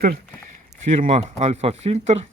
Фільтр. Фірма Альфа Фільтр.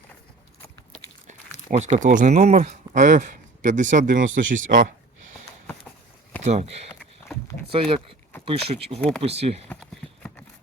Ось каталожний номер АФ 5096А. Так. Це як пишуть в описі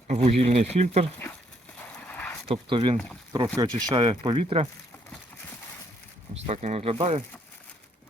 вугільний фільтр. Тобто він трохи очищає повітря. Ось так він виглядає.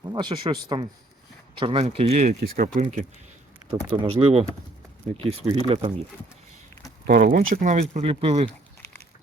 Ну, наче щось там чорненьке є, якісь краплинки. Тобто, можливо, якісь вугілля там є. Поролончик навіть приліпили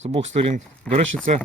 з обох сторін. До речі, це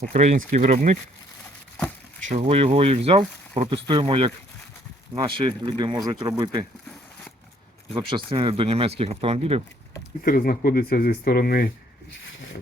український виробник. Чого його і взяв? Протестуємо, як наші люди можуть робити запчастини до німецьких автомобілів. Вітер знаходиться зі сторони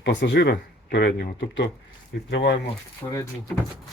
пасажира переднього. Тобто відкриваємо передню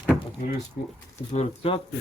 пасажирську дверцятку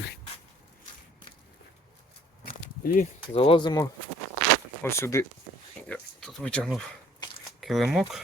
і залазимо ось сюди. Я тут витягнув килимок.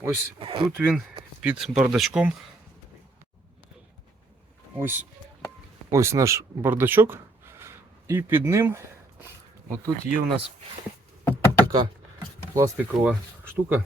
Ось тут він під бардачком. Ось, ось наш бардачок. І під ним отут є у нас така пластикова штука.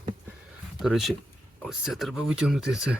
До речі, ось це треба витягнути. Це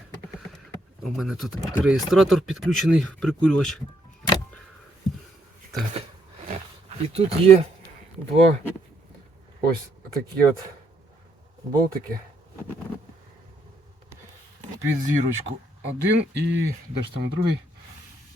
у мене тут реєстратор підключений прикурювач. Так. І тут є два ось такі от болтики. Під зірочку один і де ж там другий?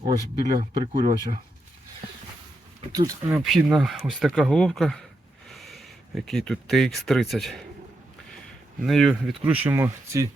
Ось біля прикурювача. Тут необхідна ось така головка, який тут TX30. Нею відкручуємо ці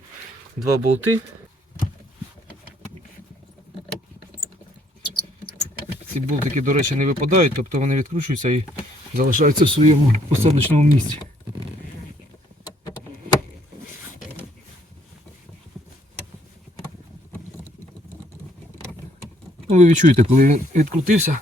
два болти. Ці болтики, до речі, не випадають, тобто вони відкручуються і залишаються в своєму посадочному місці. Ну, ви відчуєте, коли він відкрутився.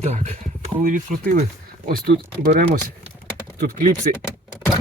Так, коли відкрутили, ось тут беремось, тут кліпси,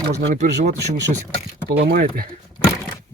можна не переживати, що ви щось поламаєте.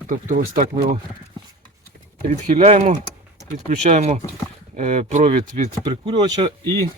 Тобто ось так ми його відхиляємо, відключаємо е, провід від прикурювача і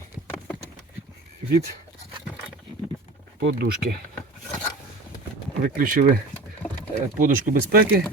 від подушки. Виключили е, подушку безпеки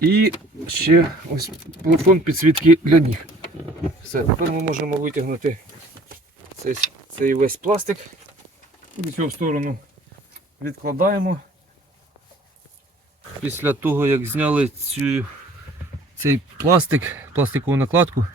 і ще ось плафон підсвітки для ніг. Все, тепер ми можемо витягнути цей, цей весь пластик. В цю сторону відкладаємо. Після того, як зняли цю, цей пластик, пластикову накладку,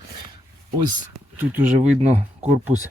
ось тут вже видно корпус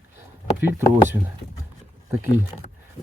фільтру, ось він. Такий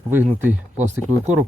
вигнутий пластиковий короб.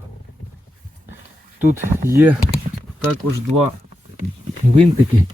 Тут є також два гвинтики.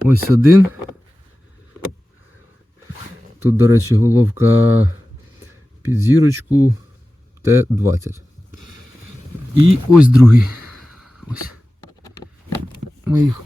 Ось один. Тут, до речі, головка під зірочку Т-20. І ось другий. Ось. Ми їх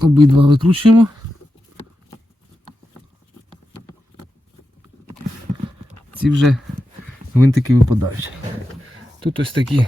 обидва викручуємо. Ці вже гвинтики випадають. Тут ось такі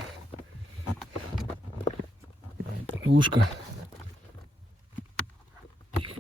вушка.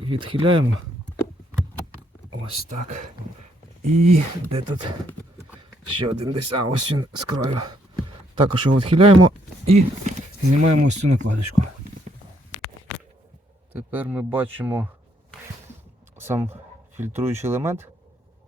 Відхиляємо. Ось так. І де тут ще один десь. А, ось він з краю. Також його відхиляємо і знімаємо ось цю накладочку. Тепер ми бачимо сам фільтруючий елемент.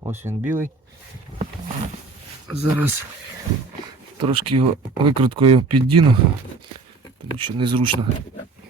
Ось він білий. Зараз трошки його викруткою піддіну, тому що незручно.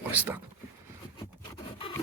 Ось так.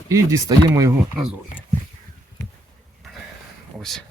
І дістаємо його назовні. Ось.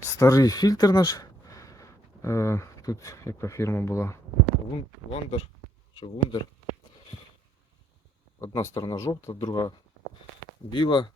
Старий фільтр наш. Е, Тут яка фірма була? Вондер чи Вундер. Одна сторона жовта, друга біла.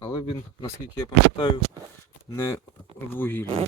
Але він, наскільки я пам'ятаю, не вугільний.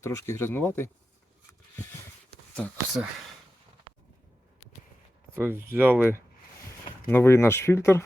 Трошки грязнуватий. Так, все. Ось взяли новий наш фільтр.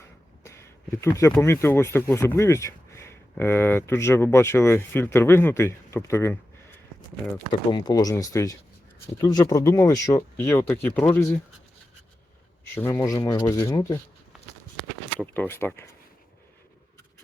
І тут я помітив ось таку особливість. Е, Тут же ви бачили фільтр вигнутий, тобто він е, в такому положенні стоїть. І тут вже продумали, що є отакі прорізі, що ми можемо його зігнути. Тобто ось так.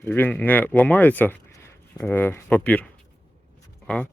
І він не ламається е, папір, а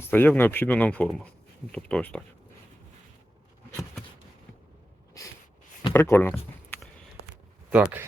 стає в необхідну нам форму. Тобто ось так. Прикольно. Так.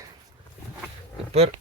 Тепер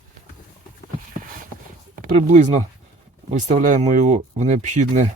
приблизно виставляємо його в необхідне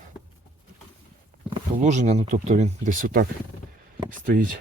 положення, ну тобто він десь отак стоїть.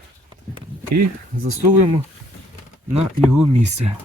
І засовуємо на його місце.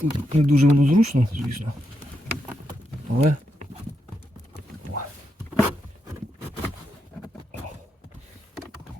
Тут не дуже воно зручно, звісно. Але. О.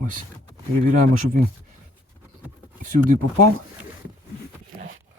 Ось. Перевіряємо, щоб він сюди попав.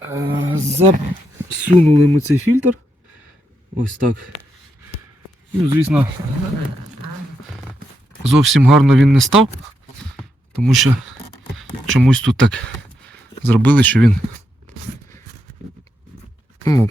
Е, Засунули ми цей фільтр. Ось так. Ну, звісно, зовсім гарно він не став, тому що чомусь тут так зробили, що він ну,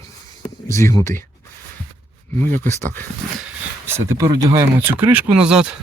зігнутий. Ну, якось так. Все, тепер одягаємо цю кришку назад.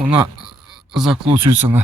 Вона заклоцюється на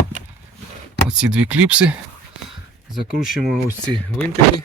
оці дві кліпси. Закручуємо ось ці гвинтики.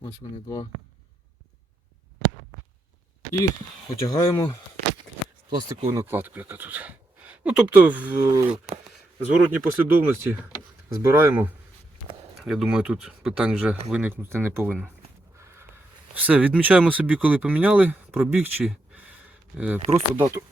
Ось вони два. І одягаємо пластикову накладку, яка тут. Ну, тобто в зворотній послідовності збираємо. Я думаю, тут питань вже виникнути не повинно. Все, відмічаємо собі, коли поміняли, пробіг чи е, просто дату,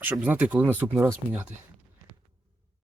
щоб знати, коли наступний раз міняти.